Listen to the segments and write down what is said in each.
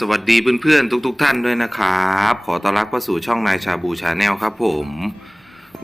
สวัสดีเพื่อนๆทุกๆท่านด้วยนะครับ ขอต้อนรับเข้าสู่ช่องนายชาบูชาแนลครับผม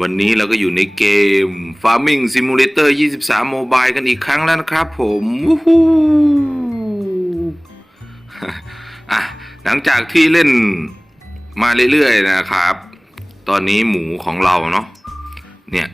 วันนี้เราก็อยู่ในเกม Farming Simulator 23 Mobile กันอีกครั้งแล้วนะครับผมวู้ฮู้อะหลังจากที่เล่นมาเรื่อยๆนะครับ ตอนนี้หมูของเราเนาะเนี่ย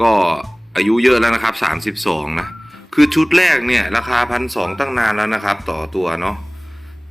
ก็อายุเยอะแล้วนะครับ 32 นะคือชุดแรกเนี่ย ราคาพันสองตั้งนานแล้วนะครับ ต่อตัวเนาะ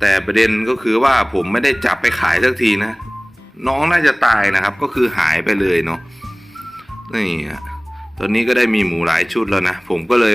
แต่ประเด็นก็คือว่าผมไม่ได้จับไปขายสักทีนะ น้องน่าจะตายนะครับ ก็คือหายไปเลยเนาะนี่อะตอนนี้ก็ได้มีหมูหลายชุดแล้วนะ ผมก็เลย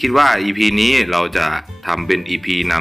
คิดว่า EP นี้เราจะทำเป็น EP น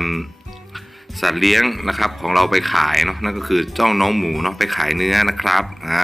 ำสัตว์เลี้ยงนะครับ ของเราไปขายเนาะนั่นก็คือเจ้าน้องหมูเนาะไปขายเนื้อนะครับอ่า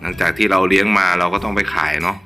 หลังจากที่เราเลี้ยงมาเราก็ต้องไปขายเนาะ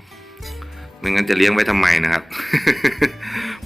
ไม่งั้นจะเลี้ยงไว้ทำไมนะครับ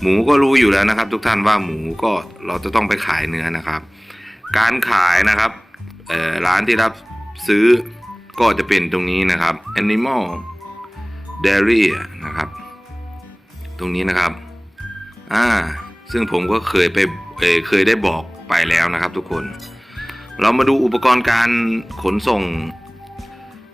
หมูก็รู้อยู่แล้วนะครับ ทุกท่านว่าหมูก็เราจะต้องไปขายเนื้อนะครับ การขายนะครับร้านที่รับซื้อก็จะเป็นตรงนี้นะครับ Animal Dairy นะครับ ตรงนี้นะครับอ่าซึ่งผมก็เคยไปเเคยได้บอกไปแล้วนะครับ ทุกคน เรามาดูอุปกรณ์การขนส่ง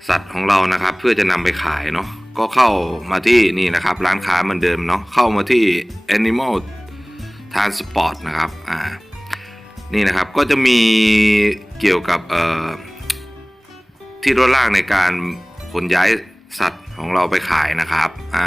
สัตว์ของเรานะครับ เพื่อจะนำไปขายเนาะ ก็เข้ามาที่นี่นะครับ ร้านค้าเหมือนเดิมเนาะเข้ามาที่ Animal Transport นะครับอ่านี่นะครับก็จะมีเกี่ยวกับเอ่อที่รถลากในการขนย้ายสัตว์ของเราไปขายนะครับอ่า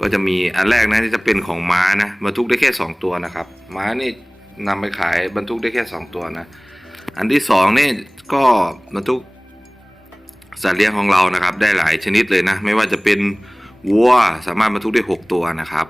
ก็จะมีอันแรกนะที่จะเป็นของม้านะบรรทุกได้แค่ 2 ตัวนะครับ ม้านี่นำไปขายบรรทุกได้แค่ 2 ตัวนะ อันที่สองนี่ก็บรรทุก สัตว์เลี้ยงของเรานะครับ ได้หลายชนิดเลยนะ ไม่ว่าจะเป็นวัวสามารถบรรทุกได้ 6 ตัวนะครับ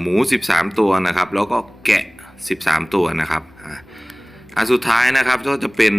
หมู 13 ตัวนะครับ แล้วก็แกะ 13 ตัวนะครับอ่าอันสุดท้ายนะครับก็จะเป็น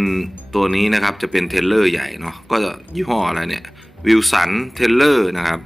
ตัวนี้นะครับจะเป็นเทเลอร์ใหญ่เนาะก็จะยี่ห้ออะไรเนี่ยวิลสันเทเลอร์นะครับ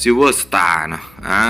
ซิลเวอร์สตาร์เนาะอ่า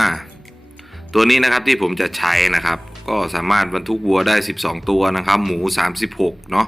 ตัวนี้นะครับที่ผมจะใช้นะครับ ก็สามารถบรรทุกวัวได้ 12 ตัวนะครับ หมู 36เนาะ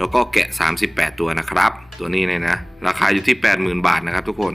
แล้วก็แกะ 38 ตัวนะครับ ตัวนี้เลยนะ ราคาอยู่ที่ 80,000 บาทนะครับ ทุกคน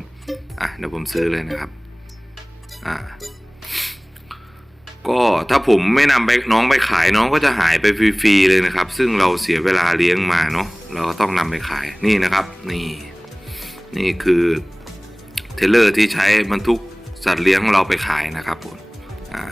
อะเดี๋ยวผมซื้อเลยนะครับ อ่า ก็ถ้าผมไม่นำไปน้องไปขายน้องก็จะหายไปฟรีๆเลยนะครับ ซึ่งเราเสียเวลาเลี้ยงมาเนาะ เราก็ต้องนำไปขาย นี่นะครับ นี่ นี่คือเทเลอร์ที่ใช้บรรทุกสัตว์เลี้ยงของเราไปขายนะครับผม อ่า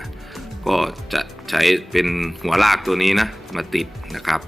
ก็จะใช้เป็นหัวลากตัวนี้นะ มาติดนะครับ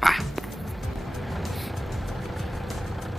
ไป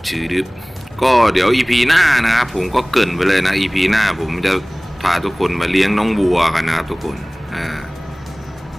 ชื่อดึบก็เดี๋ยว EP หน้านะครับผมก็เกินไปเลยนะ EP หน้าผมจะพาทุกคนมาเลี้ยงน้องวัวกันนะครับทุกคนอ่า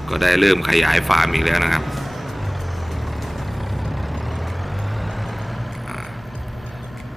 ก็ได้เริ่มขยายฟาร์มอีกแล้วนะครับ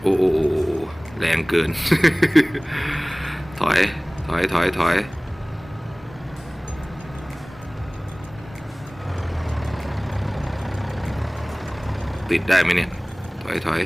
โอ้โอแรงเกิน ถอย ถอย ถอย ถอยติดได้ไหมเนี่ย ถอย ถอย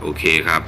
โอเคครับ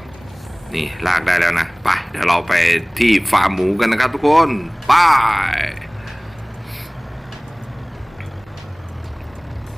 นี่ลากได้แล้วนะไปเดี๋ยวเราไปที่ฟาร์มหมูกันนะครับทุกคนไป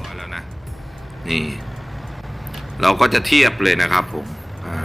ร้อยแล้วนะ นี่ เราก็จะเทียบเลยนะครับผมอ่า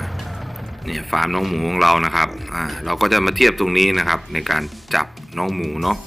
เนี่ยฟาร์มน้องหมูของเรานะครับอ่าเราก็จะมาเทียบตรงนี้นะครับ ในการจับน้องหมูเนาะ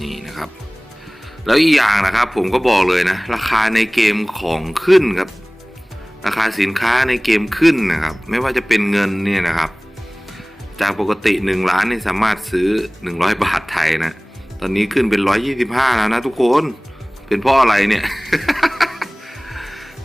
นี่นะครับ แล้วอีกอย่างนะครับ ผมก็บอกเลยนะ ราคาในเกมของขึ้นครับ ราคาสินค้าในเกมขึ้นนะครับ ไม่ว่าจะเป็นเงินเนี่ยนะครับ จากปกติ 1 ล้านนี่สามารถซื้อ 100 บาทไทยนะ ตอนนี้ขึ้นเป็น 125 แล้วนะทุกคน เป็นเพราะอะไรเนี่ย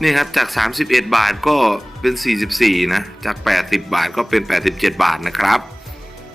นี่ครับจาก 31 บาทก็เป็น 44 นะ จาก 80 บาทก็เป็น 87 บาทนะครับ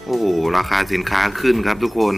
โอ้โห ราคาสินค้าขึ้นครับทุกคน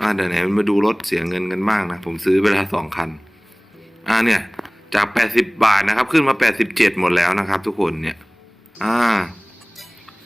อ่าเดี๋ยวไหนมาดูรถเสียเงินกันบ้างนะ ผมซื้อไปแล้วสองคัน อ่าเนี่ย จาก80บาทนะครับ ขึ้นมา87หมดแล้วนะครับ ทุกคนเนี่ย อ่า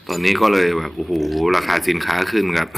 ตอนนี้ก็เลยแบบโอ้โหราคาสินค้าขึ้นครับ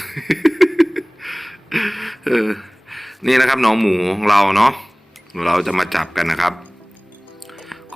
นี่นะครับน้องหมูของเราเนาะเราจะมาจับกันนะครับ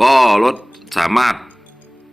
ก็รถสามารถ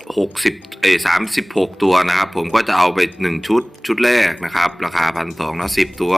60เอ้สามสิบหกตัวนะครับ ผมก็จะเอาไป 1 ชุดชุดแรกนะครับ ราคาพันสองนะสิบตัว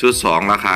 ชุด 2 ราคา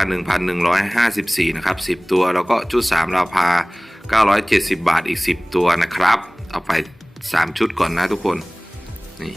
1,154 นะครับ 10 ตัว แล้วก็ชุด 3 ราคา 970 บาทอีก 10 ตัวนะครับ เอาไป 3 ชุดก่อนนะทุกคน นี่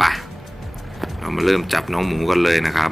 ปะเรามาเริ่มจับน้องหมูกันเลยนะครับ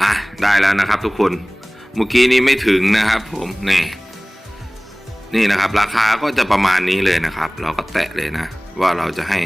อะ ได้แล้วนะครับทุกคน เมื่อกี้นี้ไม่ถึงนะครับผม นี่ นี่นะครับ ราคาก็จะประมาณนี้เลยนะครับ เราก็แตะเลยนะ ว่าเราจะให้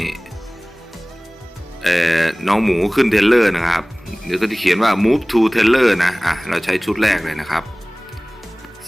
น้องหมูขึ้นเทเลอร์นะครับเดี๋ยวก็จะเขียนว่า move to teller นะอะเราใช้ชุดแรกเลยนะครับ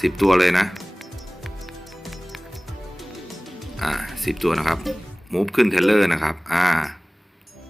สิบตัวเลยนะอ่าสิบตัวนะครับ move ขึ้นเทเลอร์นะครับอ่า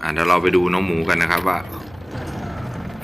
อ่าเดี๋ยวเราไปดูน้องหมูกันนะครับว่า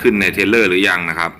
ขึ้นในเทเลอร์หรือยังนะครับ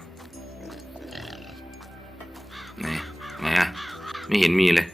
ไม่เห็นมีเลย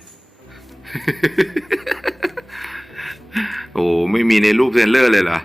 โอ้ไม่มีในรูปเทรลเลอร์เลยเหรอ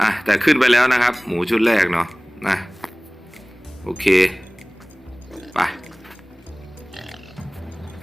อะ แต่ขึ้นไปแล้วนะครับ หมูชุดแรกเนาะนะโอเคไป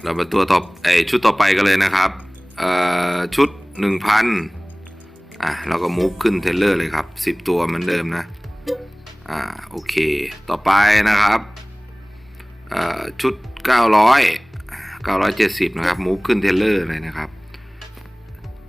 เรามาตัวต่อไอชุดต่อไปกันเลยนะครับเอ่อชุดหนึ่งพันอะเราก็มูฟขึ้นเทรลเลอร์เลยครับสิบตัวเหมือนเดิมนะอ่าโอเค ต่อไปนะครับเอ่อชุด 900 970 นะครับมูฟขึ้นเทเลอร์เลยนะครับ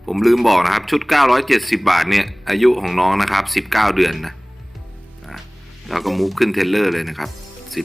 ผมลืมบอกนะครับ ชุด 970 บาทเนี่ย อายุของน้องนะครับ 19 เดือนนะอะเราก็มูฟขึ้นเทเลอร์เลยนะครับ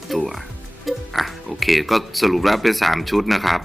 10 ตัว อะ โอเค ก็สรุปแล้วเป็น 3 ชุดนะครับ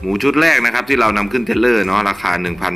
หมูชุดแรกนะครับที่เรานำขึ้นเทเลอร์เนาะราคา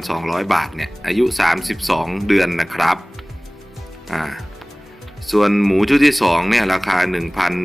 1,200 บาทเนี่ย อายุ 32 เดือนนะครับ อ่า ส่วนหมูชุดที่2เนี่ยราคา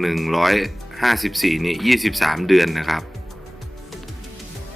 1,154 นี่ 23 เดือนนะครับ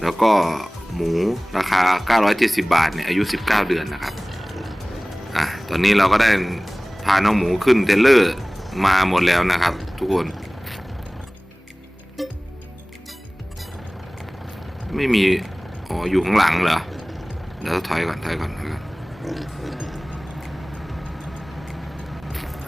แล้วก็หมูราคา 970 บาทเนี่ยอายุ 19 เดือนนะครับอะตอนนี้เราก็ได้พาน้องหมูขึ้นเทรลเลอร์มาหมดแล้วนะครับ ทุกคน ไม่มีอ๋ออยู่ข้างหลังเหรอเดี๋ยวถอยก่อนถอยก่อนถอยก่อน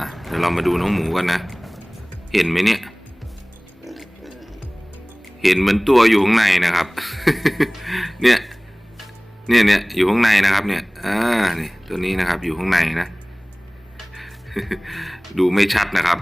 อะเดี๋ยวเรามาดูน้องหมูกันนะ เห็นไหมเนี่ย เห็นเหมือนตัวอยู่ข้างในนะครับ เนี่ยเนี่ยเนี่ยอยู่ข้างในนะครับ เนี่ย อ่า นี่ตัวนี้นะครับ อยู่ข้างในนะ ดูไม่ชัดนะครับ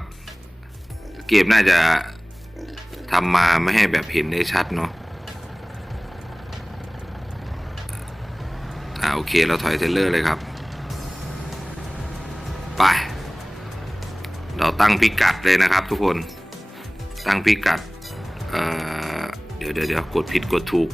เกมน่าจะทำมาไม่ให้แบบเห็นได้ชัดเนาะ อ่าโอเคเราถอยเทเลอร์เลยครับ ไป เราตั้งพิกัดเลยนะครับทุกคน ตั้งพิกัด เอ่อ ดี๋ยวเดี๋ยวเดี๋ยวกดผิดกดถูก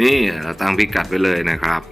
นี่เราตั้งพิกัดไว้เลยนะครับ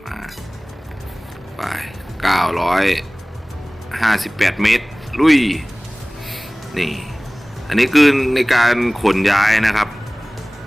ไป 958 เมตร ลุย นี่ อันนี้คือในการขนย้ายนะครับ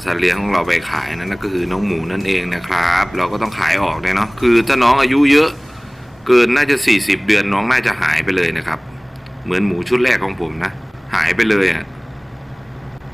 สัตว์เลี้ยงของเราไปขายนั่นก็คือน้องหมูนั่นเองนะครับ เราก็ต้องขายออกเลยเนาะคือถ้าน้องอายุเยอะเกินน่าจะ 40 เดือนน้องน่าจะหายไปเลยนะครับ เหมือนหมูชุดแรกของผมนะ หายไปเลยอะ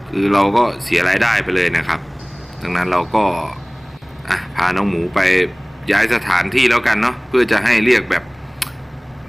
คือเราก็เสียรายได้ไปเลยนะครับ ดังนั้นเราก็อะพาน้องหมูไปย้ายสถานที่แล้วกันเนาะเพื่อจะให้เรียกแบบ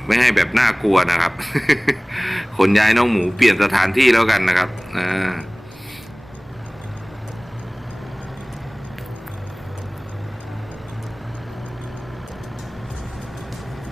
ไม่ให้แบบน่ากลัวนะครับขนย้ายน้องหมูเปลี่ยนสถานที่แล้วกันนะครับอ่า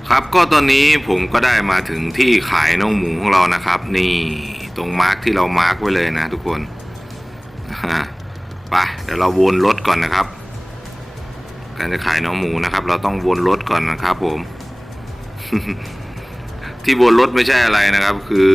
ครับก็ตอนนี้ผมก็ได้มาถึงที่ขายน้องหมูของเรานะครับ นี่ ตรงมาร์กที่เรามาร์กไว้เลยนะทุกคนไปเดี๋ยวเราวนรถก่อนนะครับ การจะขายน้องหมูนะครับ เราต้องวนรถก่อนนะครับผม ที่วนรถไม่ใช่อะไรนะครับ คือ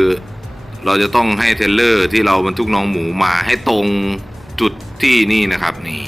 เราจะต้องให้เทรลเลอร์ที่เราบรรทุกน้องหมูมาให้ตรงจุดที่นี่นะครับ นี่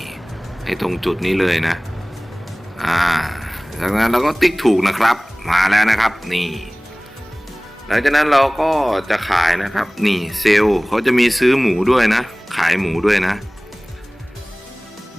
ให้ตรงจุดนี้เลยนะ อ่า จากนั้นเราก็ติ๊กถูกนะครับ มาแล้วนะครับ นี่ ลังจากนั้นเราก็จะขายนะครับ นี่เซลล์เขาจะมีซื้อหมูด้วยนะ ขายหมูด้วยนะ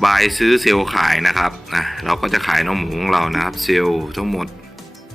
บายซื้อเซลล์ขายนะครับนะเราก็จะขายน้องหมูของเรานะครับ เซลล์ทั้งหมด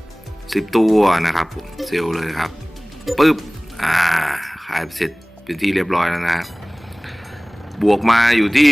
10 ตัวนะครับผมเซลล์เลยครับปึ๊บอ่าขายเสร็จเป็นที่เรียบร้อยแล้วนะครับบวกมาอยู่ที่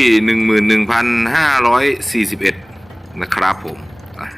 11,541 นะครับผม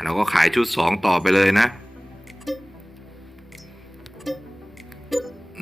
เราก็ขายชุด 2 ต่อไปเลยนะ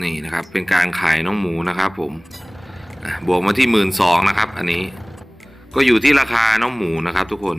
นี่นะครับเป็นการขายน้องหมูนะครับผมบวกมาที่หมื่นสองนะครับ อันนี้ก็อยู่ที่ราคาน้องหมูนะครับ ทุกคน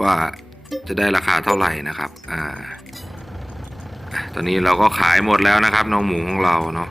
ว่าจะได้ราคาเท่าไหร่นะครับอ่าตอนนี้เราก็ขายหมดแล้วนะครับ น้องหมูของเราเนาะ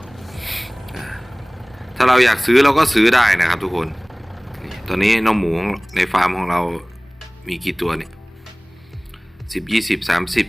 ถ้าเราอยากซื้อเราก็ซื้อได้นะครับ ทุกคนตอนนี้น้องหมูในฟาร์มของเรามีกี่ตัวเนี่ยสิบยี่สิบสามสิบ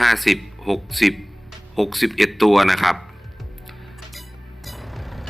ห้าสิบหกสิบ 61 ตัวนะครับ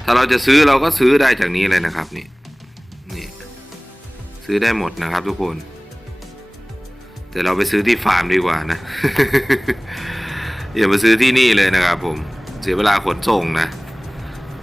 ถ้าเราจะซื้อเราก็ซื้อได้จากนี้เลยนะครับนี่นี่ซื้อได้หมดนะครับทุกคน แต่เราไปซื้อที่ฟาร์มดีกว่านะ อย่ามาซื้อที่นี่เลยนะครับผมเสียเวลาขนส่งนะ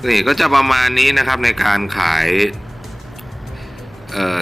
นี่ก็จะประมาณนี้นะครับในการขาย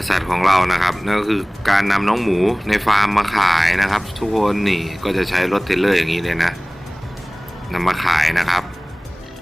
สัตว์ของเรานะครับนั่นก็คือการนำน้องหมูในฟาร์มมาขายนะครับ ทุกคนนี่ก็จะใช้รถเทรลเลอร์อย่างนี้เลยนะ นำมาขายนะครับ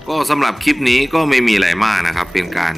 ก็สำหรับคลิปนี้ก็ไม่มีอะไรมากนะครับ เป็นการ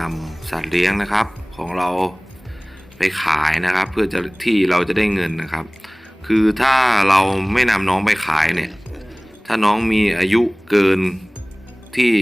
นำสัตว์เลี้ยงนะครับ ของเราไปขายนะครับ เพื่อจะที่เราจะได้เงินนะครับ คือถ้าเราไม่นำน้องไปขายเนี่ยถ้าน้องมีอายุเกินที่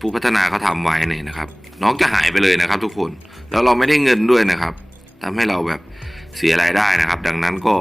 ผู้พัฒนาเขาทำไว้เนี่ยนะครับ น้องจะหายไปเลยนะครับ ทุกคนแล้วเราไม่ได้เงินด้วยนะครับทำให้เราแบบเสียรายได้นะครับ ดังนั้นก็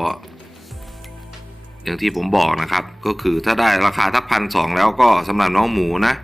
อย่างที่ผมบอกนะครับ ก็คือถ้าได้ราคาทักพันสองแล้วก็สำหรับน้องหมูนะ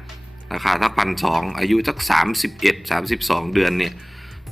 ราคาทักพันสองอายุสักสามสิบเอ็ดสามสิบสองเดือนเนี่ย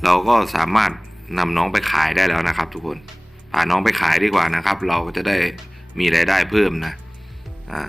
เราก็สามารถนำน้องไปขายได้แล้วนะครับ ทุกคนพาน้องไปขายดีกว่านะครับ เราก็จะได้มีรายได้เพิ่มนะอ่า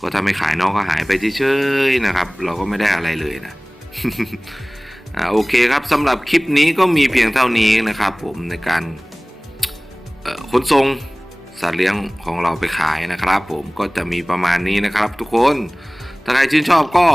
ก็ถ้าไม่ขายน้องก็หายไปเฉยๆนะครับ เราก็ไม่ได้อะไรเลยนะอ่าโอเคครับสำหรับคลิปนี้ก็มีเพียงเท่านี้นะครับ ผมในการขนส่ง สัตว์เลี้ยงของเราไปขายนะครับ ผมก็จะมีประมาณนี้นะครับ ทุกคน ถ้าใครชื่นชอบก็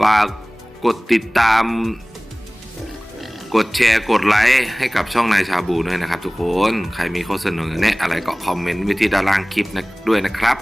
ฝากกดติดตาม กดแชร์กดไลค์ให้กับช่องนายชาบูด้วยนะครับ ทุกคนใครมีข้อเสนอแนะอะไรก็คอมเมนต์ไว้ที่ด้านล่างคลิปนะด้วยนะครับ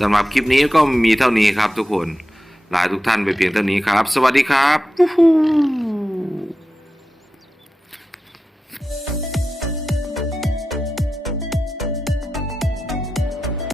สำหรับคลิปนี้ก็มีเท่านี้ครับทุกคนลาทุกท่านไปเพียงเท่านี้ครับ สวัสดีครับ